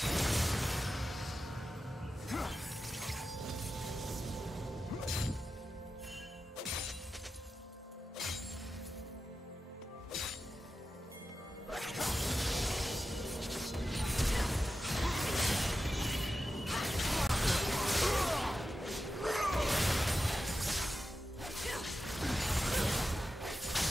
Thanks.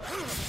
Huh?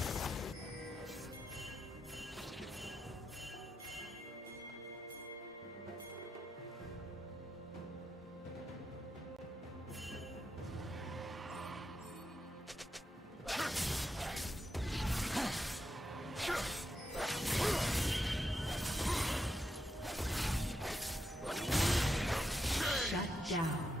呀。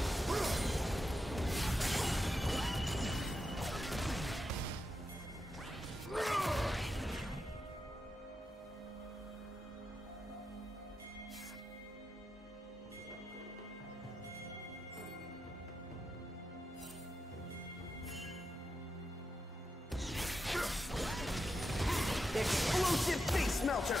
Smelter.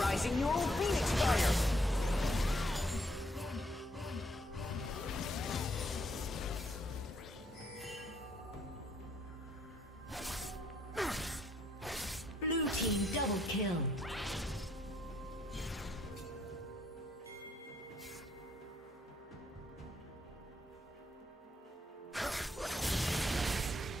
Rising your Phoenix Fire.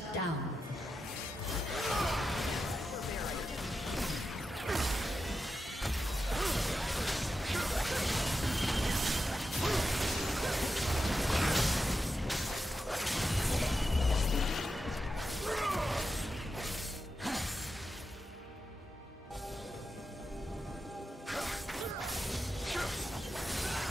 Shut down.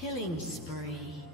Killing spree.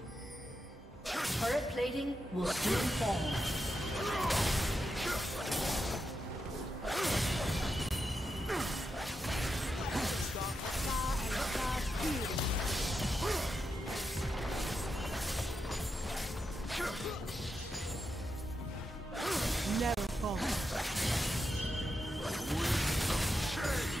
Wind of Change!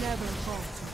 Never falter.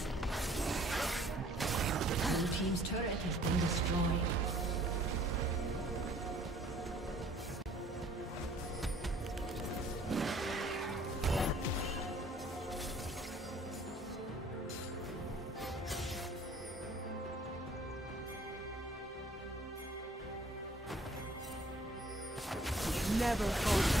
Never. hold